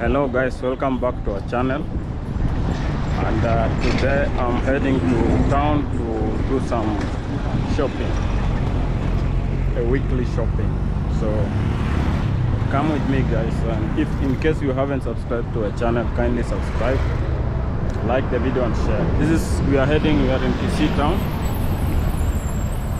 hello guys. Welcome back to our channel. And uh, today i'm heading to town to do some shopping a weekly shopping. So come with me guys. And if in case you haven't subscribed to our channel kindly subscribe like the video and share. This is we are heading we are in Kisii town.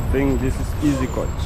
I think this is easy coach.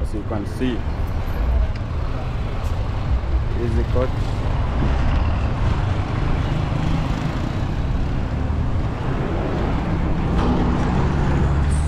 As you can see easy coach.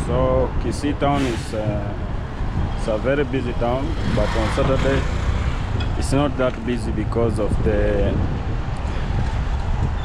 So Kisii town is uh, it's a very busy town but on Saturday it's not that busy because of the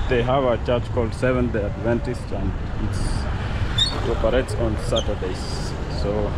they have a church called Seventh Day Adventist and it operates on Saturdays. So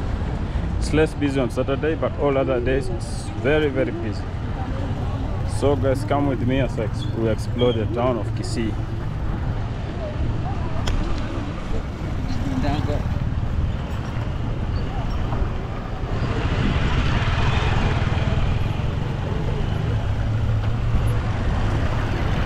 it's less busy on Saturday but all other days it's very very busy so guys come with me as we explore the town of Kisii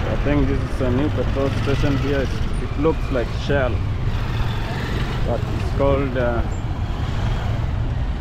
I think this is a new petrol station here. It looks like Shell, but it's called uh,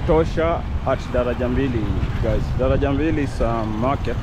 Tosha at Darajambili, guys. Darajambili is a market.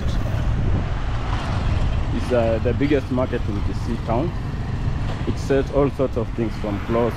It's uh, the biggest market in Kisii town. It sells all sorts of things from clothes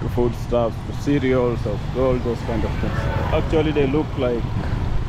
to foodstuffs to cereals, of all those kind of things. Actually, they look like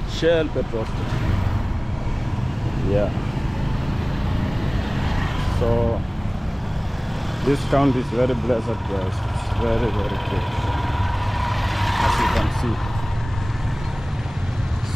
Shell petrol. Yeah. So this town is very blessed guys. It's very very good. As you can see.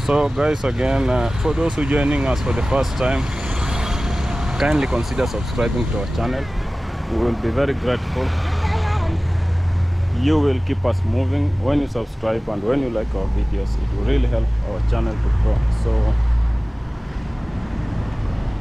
So guys again uh, for those who joining us for the first time kindly consider subscribing to our channel. We will be very grateful. You will keep us moving when you subscribe and when you like our videos. It will really help our channel to grow. So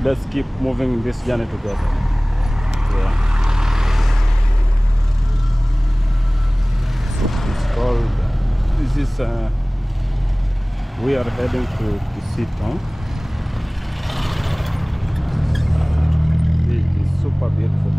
let's keep moving this journey together. Yeah. It's called. This is. Uh, we are heading to the Kisii beautiful.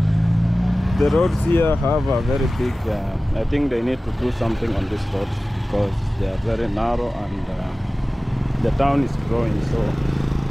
The roads here have a very big. Uh, I think they need to do something on these roads because they are very narrow and uh, the town is growing. So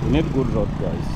we need good road, guys.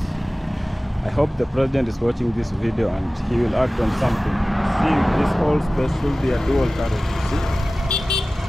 I hope the president is watching this video and he will act on something. See, this whole space should be a dual carriage, see?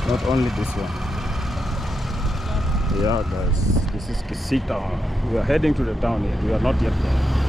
Not only this one. Yeah, guys, this is Kisii town. We are heading to the town yet. We are not yet there.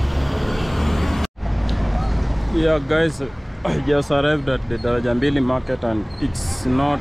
Yeah, guys, I just arrived at the Darajambili market and it's not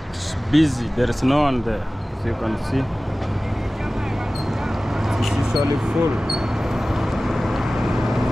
busy. There is no one there, as you can see. It's usually full.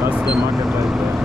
That's the market right there.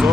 So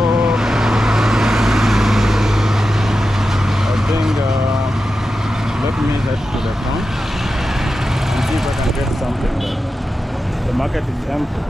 I think uh, let me head to the town and see if I can get something there. The market is empty.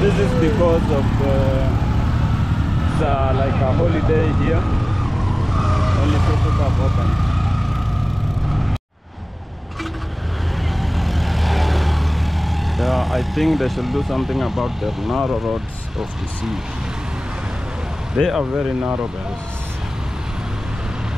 This is because of uh, like a holiday here. Only people have. Yeah, I think they should do something about the narrow roads of the sea. They are very narrow, guys.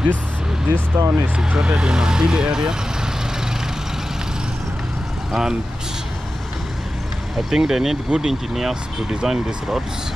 This this town is situated in a hilly area, and I think they need good engineers to design these roads.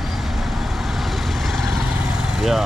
Yeah,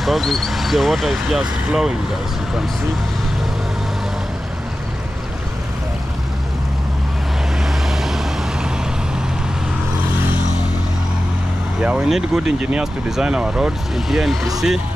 because the water is just flowing, guys. You can see. Yeah, we need good engineers to design our roads. In here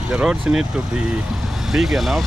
the roads need to be big enough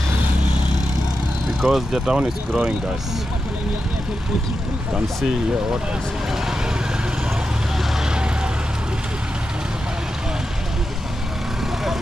because the town is growing, guys. You can see here what is.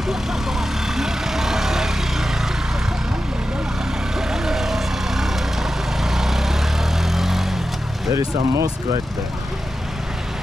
There is a mosque right there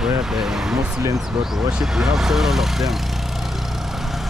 where the Muslims go to worship. We have several of them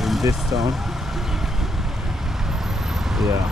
in this town. Yeah.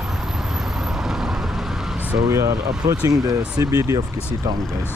So we are approaching the CBD of Kisii town, guys.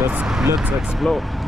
Let's let's explore.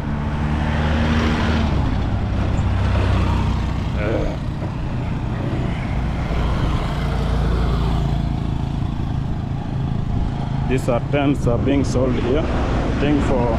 These are tents are being sold here. I think for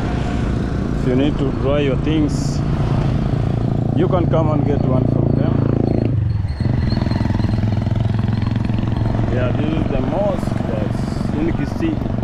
if you need to dry your things, you can come and get one from them. Yeah, this is the mosque guys in Kisii.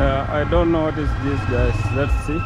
Uh, I don't know what is this guys. Let's see.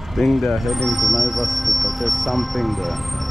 I think they're heading to Naivas to purchase something there.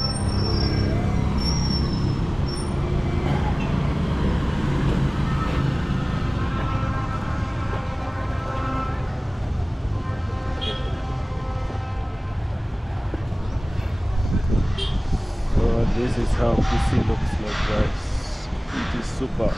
This is how PC looks like guys. It is super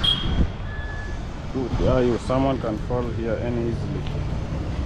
good. Yeah, you someone can fall here any easily.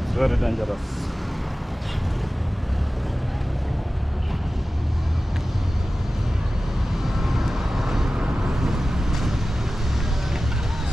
It's very dangerous.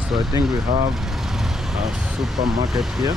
So I think we have a supermarket here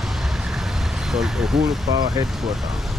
called Uhuru Power Headquarter.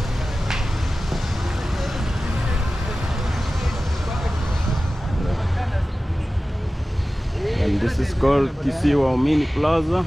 And this is called Kisii Mini Plaza.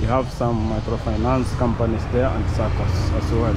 You have some microfinance companies there and circus as well.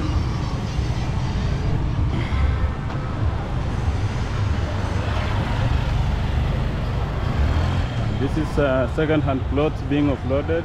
This is uh, second-hand clothes being offloaded,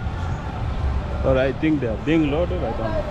or I think they are being loaded. I don't know.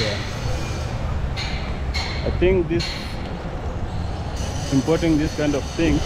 Yeah, I think this importing this kind of thing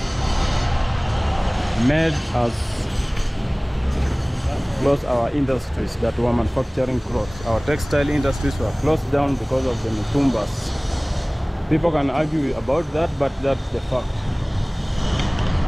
made us close our industries that were manufacturing clothes. Our textile industries were closed down because of the Mitumbas. People can argue about that, but that's the fact.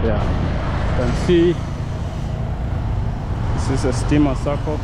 Yeah, you can see this is a steamer circle.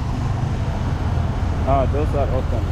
Ah, those are open.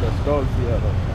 The stalls here are open.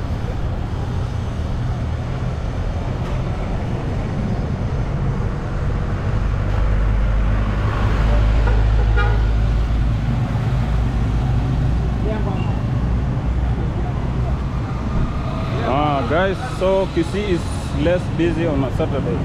Ah, guys, so Kisii is less busy on a Saturday,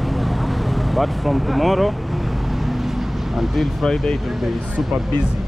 but from tomorrow until Friday it will be super busy.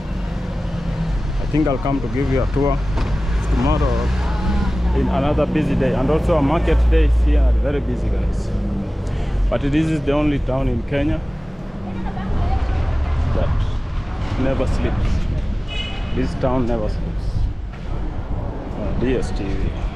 I think I'll come to give you a tour tomorrow in another busy day, and also a market days here are very busy, guys. But this is the only town in Kenya that never sleeps. This town never sleeps. Uh, DSTV.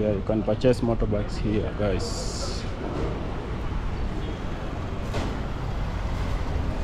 Yeah, you can purchase motorbikes here, guys.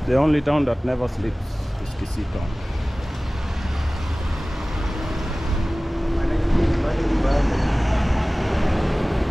The only town that never sleeps is Kisii town.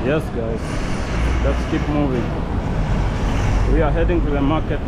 Yes, guys. Let's keep moving. We are heading to the market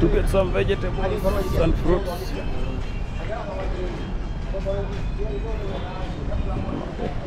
to get some vegetables and fruits.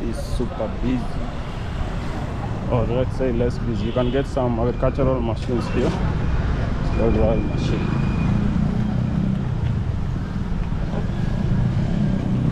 Is super busy. Or let's say less busy. You can get some agricultural machines here. Dry machine.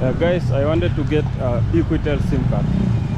Uh, guys, I wanted to get uh, Equitel SIM card.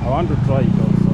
I want to try it also.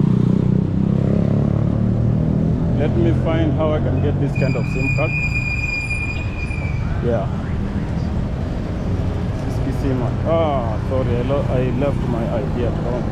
Let me find how I can get this kind of SIM card. Yeah. Is Kisima. Ah, sorry, I, I left my ID at home.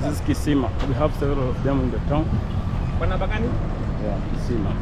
This is Kisima. We have several of them in the town. Yeah, Kisima.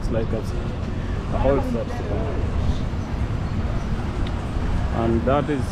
It's like a, a wholesale store. and that is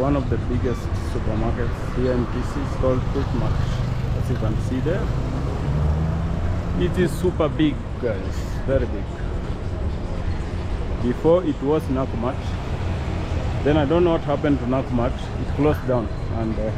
one of the biggest supermarkets here in Kisii. It's called Quickmart, as you can see there. It is super big, guys, very big. Before it was Nakumatt. Then I don't know what happened to Nakumatt. It closed down, and uh,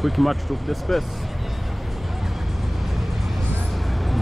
Quickmart took the space.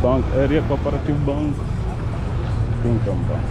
Bank area, cooperative bank, income bank.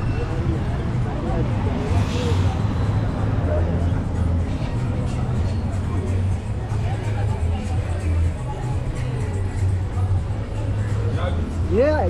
Yeah, I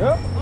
got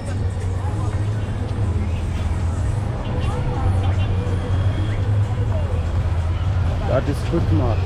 That is Quickmart.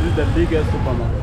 This is the biggest supermarket.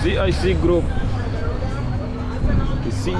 CIC Group. You see,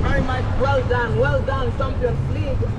Very much well done, well done, Champions League.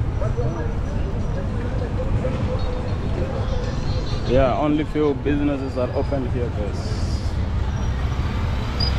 yeah, only few businesses are open here, guys.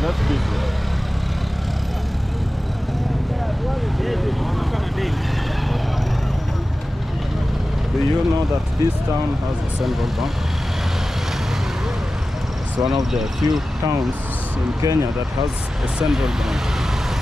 That's big. Do you know that this town has a central bank? It's one of the few towns in Kenya that has a central bank.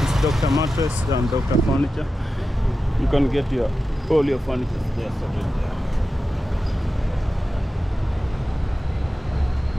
It's Dr. Mattress and Dr. Furniture. You can get your all your furniture there.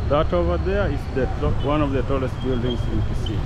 That over there is the one of the tallest buildings in Kisii.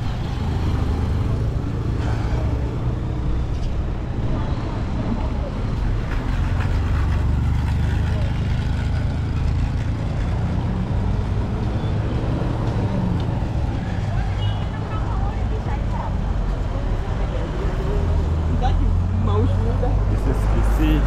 This is Kisii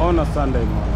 on a Sunday morning.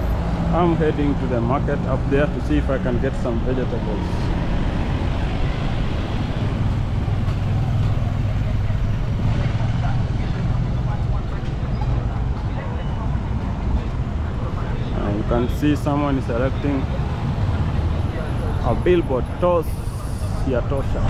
I'm heading to the market up there to see if I can get some vegetables. And you can see someone is erecting a billboard, Tos Yatosha,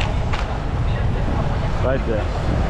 right there.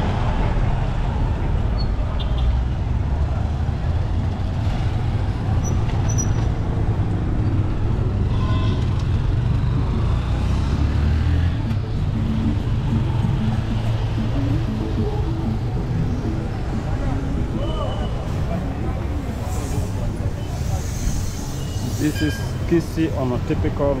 This is Kisii on a typical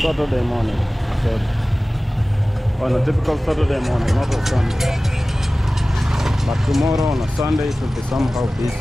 Saturday morning. So, on a typical Saturday morning, not a Sunday. But tomorrow on a Sunday it will be somehow busy.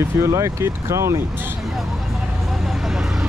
If you like it, crown it.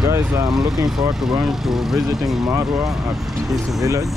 Guys, I'm looking forward to going to visiting Marwa at his village.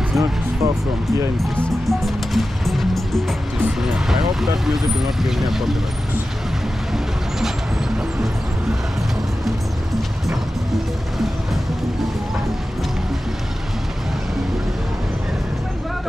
It's not far from here in near. I hope that music will not give me a copyright.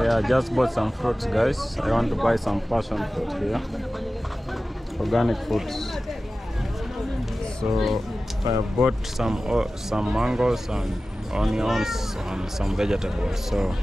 Yeah, I just bought some fruits, guys. I want to buy some passion fruit here. Organic fruits. So I bought some some mangoes and onions and some vegetables. So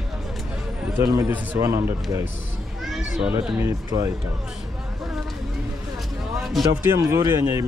you tell me this is 100 guys. So let me try it out. Nitafutie mzuri yenye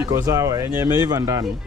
iko sawa, yenye imeiva ndani.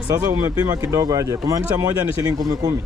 Sasa umepima kidogo aje? Kumaanisha moja ni shilingi kumi kumi.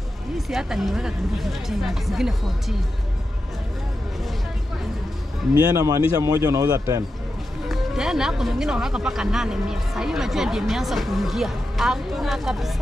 si hata niweka kidogo 15, zingine 14. Mie inamaanisha moja unauza 10. Tena hapo wengine wanaweka mpaka nane mia. Sasa hii unajua ndio imeanza kuingia. Hakuna kabisa.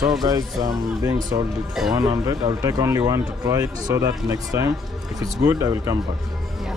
So guys, I'm being sold it for 100. I'll take only one to try it so that next time, if it's good, I will come back. Yeah.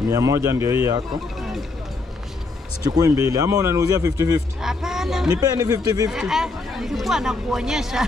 Mia moja ndio hii yako. Sichukui mbili ama unaniuzia 50-50? Hapana. Nipeni 50-50. Eh, nilikuwa nakuonyesha.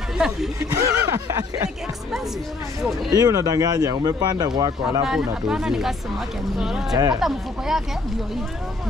Expensive. Hii unadanganya, umepanda kwako alafu unatuzia. hapana, ni customer wake ameniletea. Eh. Hata mfuko yake ndio hii.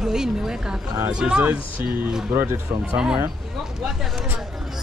Ndio hii nimeweka hapa. Ah, she says she brought it from somewhere.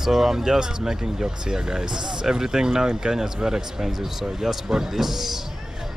So I'm just making jokes here, guys. Everything now in Kenya is very expensive, so I just bought this.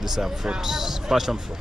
These are fruits, passion fruit,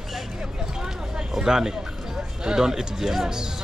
organic. We don't eat GMOs.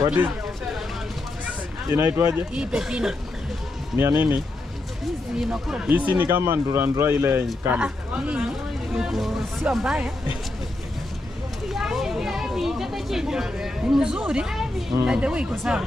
What is inaitwaje? Hii pepino. Ni ya nini? Hizi ni kama ndura ndura ile kali. Ah, ah, sio mbaya. Ni mzuri. By the way iko sawa.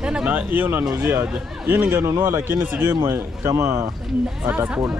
Tena Na hiyo unanuuzia aje? Hii ningenunua lakini sijui mwe, kama atakula.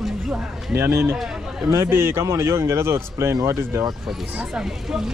unajua Ni ya nini? Maybe kama unajua Kiingereza explain what is the work for this. sasa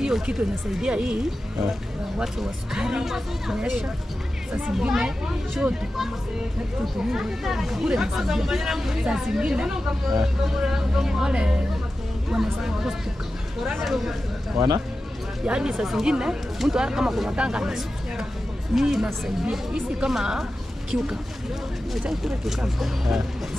hiyo kitu inasaidia hii Eh. uh, watu wa sukari, pressure saa zingine choto kule inasaidia. Saa zingine wale wanastuka, Wana? Yaani saa zingine mtu kama kunatanga hii inasaidia. Hizi kama kiuka kule kiuka.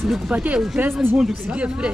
Silikupatia utest usikie vile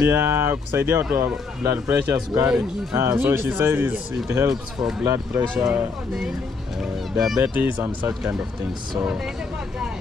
Ni ya kusaidia watu wa blood pressure, sukari. Ah, so she says it, it helps for blood pressure, uh, diabetes and such kind of things. So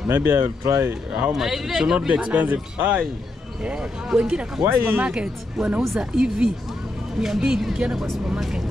maybe I will try how much. It should not be expensive. Ai, wengine kama supermarket wanauza hivi mia mbili ukienda kwa supermarket.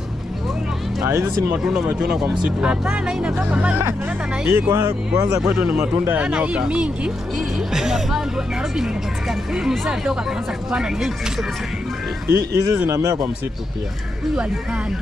ah, hizi si matunda umechuna kwa msitu hapa. Hapana, inatoka mbali tunaleta na Hii hii. kwa- kwanza kwetu ni matunda ya nyoka. hii mingi hii inapandwa Nairobi inapatikana. Huyu mzee alitoka akaanza kupanda na hii Hizi zinamea kwa msitu pia. Huyu alipanda.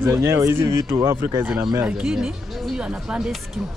Zenyewe hizi vitu Afrika zinamea lakini huyu anapanda eskimo.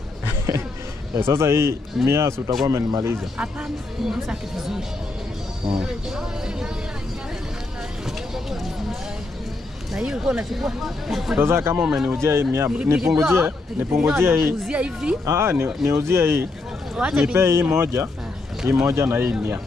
Eh, Sasa hii miasi utakuwa umenimaliza. Hapana, ni kitu vizuri. Mm. Na hii ulikuwa unachukua Sasa kama umeniuzia hii mia, nipunguzie, nipunguzie hii. hivi. Ah, ni, niuzie hii. Nipe hii moja, hii moja na hii mia.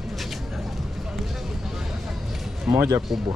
Moja kubwa.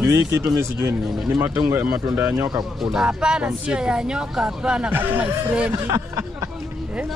Juu hii kitu mimi sijui ni nini. Ni matunda, matunda ya nyoka kukula. Hapana, sio ya nyoka, hapana, katuma friend. Eh?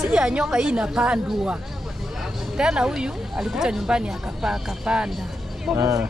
Si ya nyoka, hii inapandwa. Tena huyu alikuja nyumbani akapaka akapanda. Ah. Eh.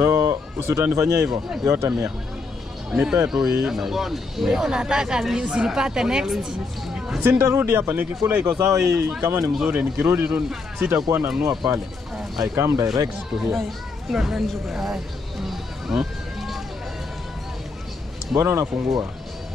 So usitanifanyia hivyo yote mia. Nipe tu hii na hii. Leo nataka ni- usinipate next. Si nitarudi hapa nikikula iko sawa hii kama ni mzuri nikirudi tu sitakuwa nanunua pale. I come direct to here. Hmm? Mbona unafungua?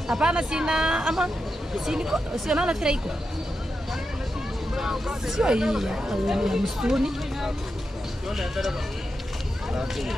Hapana, sina ama siniko sio naona vile iko. Sio hii ya, ya msituni.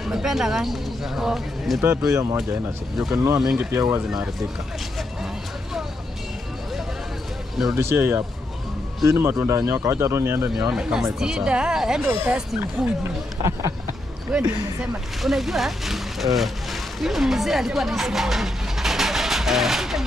Umependa gani? Nipe tu hiyo moja haina shida. Juu Ukinunua mingi pia huwa zinaharibika. Nirudishie hii hapo. Hii ni matunda ya nyoka. Wacha tu niende nione kama iko sawa. Ende utesti ukuje. Wewe ndio umesema. Unajua Eh, huyu mzee alikuwa anaishi akifika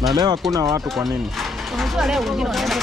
na leo hakuna watu kwa nini? Unajua leo wengine wanaenda.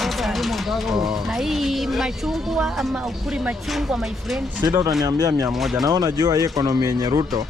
Na hii machungwa ama ukuri machungwa my friend. Sida utaniambia mia moja. Na wewe unajua hii ekonomi yenye Ruto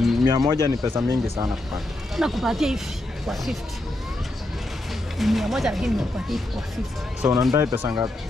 mia moja ni pesa mingi sana kupata. Nakupatia hivi kwa 50. Mia moja lakini nimekupatia hivi kwa 50. So unanidai pesa ngapi?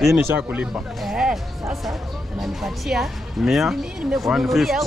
Hii nishakulipa Eh, sasa unanipatia mia mimi nimekununulia 150.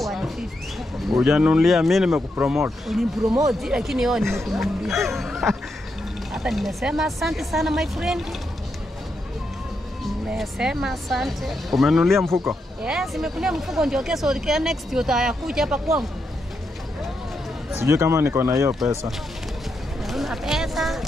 150. Hujanunulia, mimi nimekupromote. Ulimpromote lakini yeye nimekununulia. Hata nimesema asante sana my friend. Nimesema asante. Umenunulia mfuko? Yes, nimekunia mfuko ndio kesho ulikia next utayakuja hapa kwangu. Sijui kama niko na hiyo pesa. Una pesa?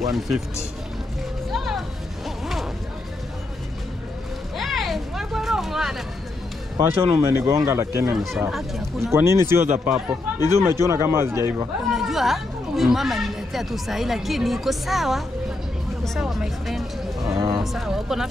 150. Passion umenigonga lakini ni sawa. Kwa nini sio za papo? Hizi umechuna kama hazijaiva. Unajua huyu mama niletea tu sahi lakini iko sawa. Iko sawa my friend. Ah. Iko sawa. Uko na 50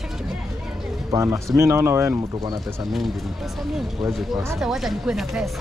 Hapana, Pana, si mimi naona wewe ni mtu uko na pesa mingi, Pesa mingi. huwezi kosa. Hata wacha nikuwe na pesa.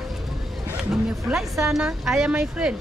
Nimefurahi sana. Aya my friend.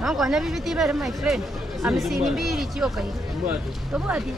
Mungu anya viviti bere my friend. Hamsini mbili chioka hii. Tobadi.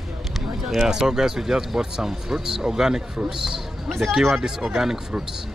Yeah, so guys, we just bought some fruits, organic fruits. The keyword is organic fruits.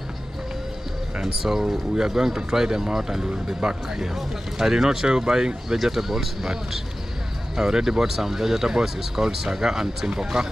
And so we are going to try them out and we'll be back here. I did not show you buying vegetables, but I already bought some vegetables. It's called saga and simboka.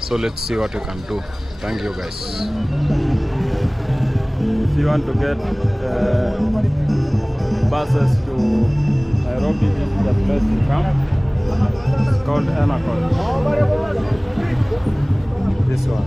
So let's see what we can do. Thank you guys. If you want to get uh, buses to Nairobi, this is the place to come. It's called Anacon. This one.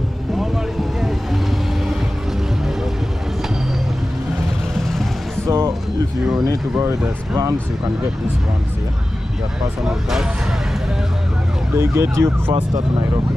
So if you need to go with the vans, you can get these vans here. They personal cars. They get you fast at Nairobi.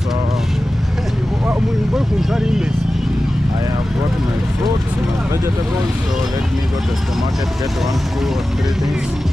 So I have bought my fruits, my vegetables, so let me go to the supermarket, get one, two or three things.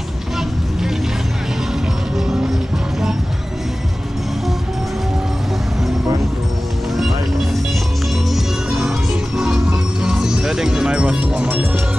Heading to Naivas supermarket.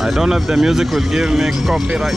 I don't know if the music will give me copyright.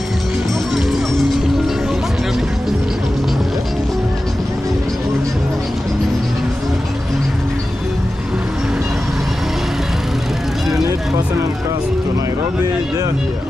Need personal cars to Nairobi, they are here.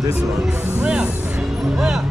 This one. Where? Where?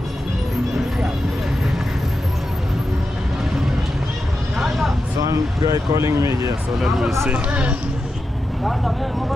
Some guy calling me here, so let me see.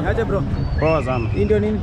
Niaje bro? Poa sana. Hii ndio nini?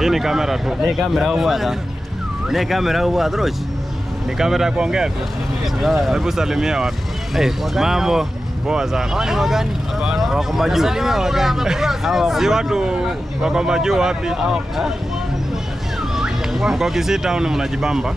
Hii ni kamera tu. Ni kamera au bwana? Ni kamera au bwana Droch? Ni kamera ya kuongea tu. Hebu salimia watu. Hey, mambo. Poa sana. Hawa ni wagani? Wako majuu. Salimia wagani? Hawa wako Si watu wako majuu wapi? Mko Kisii town mnajibamba.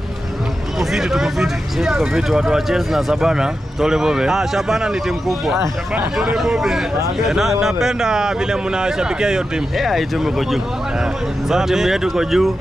Tuko fiti, tuko fiti. Sisi tuko fiti watu wa Chelsea na Sabana, Tole Bobe. Ah, Shabana ni timu kubwa. Shabana Tole Bobe. Na, napenda vile mnashabikia hiyo timu. Eh, yeah, timu iko juu. Sasa Sasa timu yetu iko juu.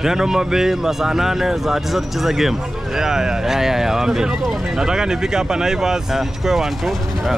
Tunaenda Mabei masaa nane saa tisa tucheza game. Yeah, yeah, yeah. yeah, yeah, ya. Nataka nifike hapa Naivas Ah. nichukue one two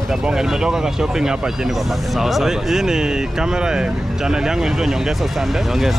tabonga. Nimetoka ka shopping hapa chini kwa baka. Sawa, sawa. hii- ni kamera ya channel yangu inaitwa Nyongesa Sunday. Nyongeza.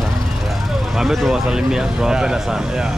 Wambi tuwasalimia, tunawapenda sana. Yeah.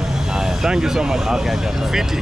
Thank you so much. Okay, okay. Fiti.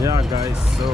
Yeah, guys. So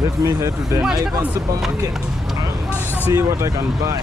let me head to the Naivas supermarket and see what I can buy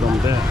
from there.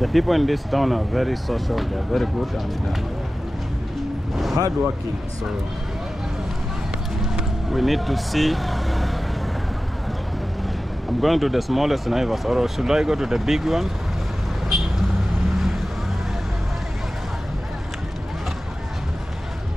The people in this town are very social. They are very good and uh, hardworking. So we need to see I'm going to the smallest Naivas, or should I go to the big one?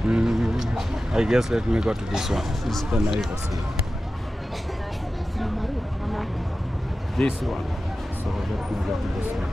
Mm, I guess let me go to this one. This is the Naivas here. This one. So let me go to this one.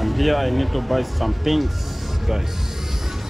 And here I need to buy some things, guys.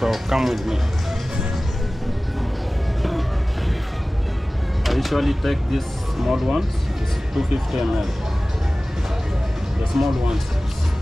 So come with me. Usually take these small ones, it's 250 ml. The small ones,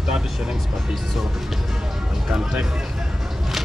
30 shillings per piece, so I can take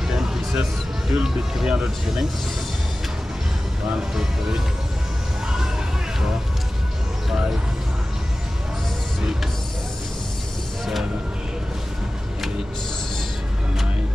10 pieces, it will be 300 shillings. 1, 2, 3, 4, 5, 6, 7, 8, 9,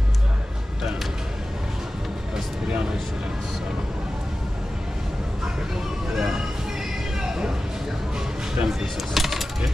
10. That's 300 shillings. So. 10 pieces. Okay.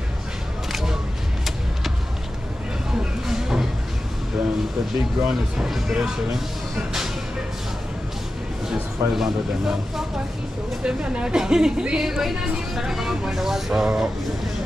Then the big one is 53 shillings. Which is 500 ml. So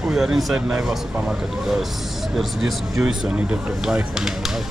we are inside Naivas supermarket because there's this juice I needed to buy for my wife.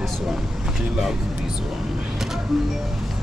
This one. She loves this one.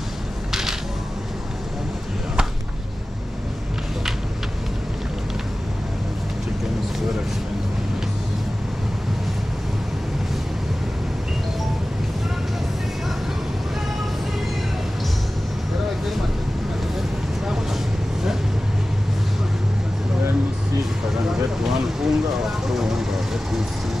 One hunger of two hunger, let me see.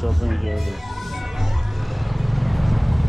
shopping here.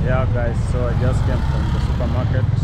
Yeah guys, so I just came from the supermarket